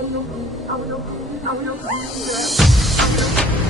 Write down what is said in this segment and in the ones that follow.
아무요 아무요 아무요 아무요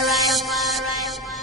wild, wild, wild.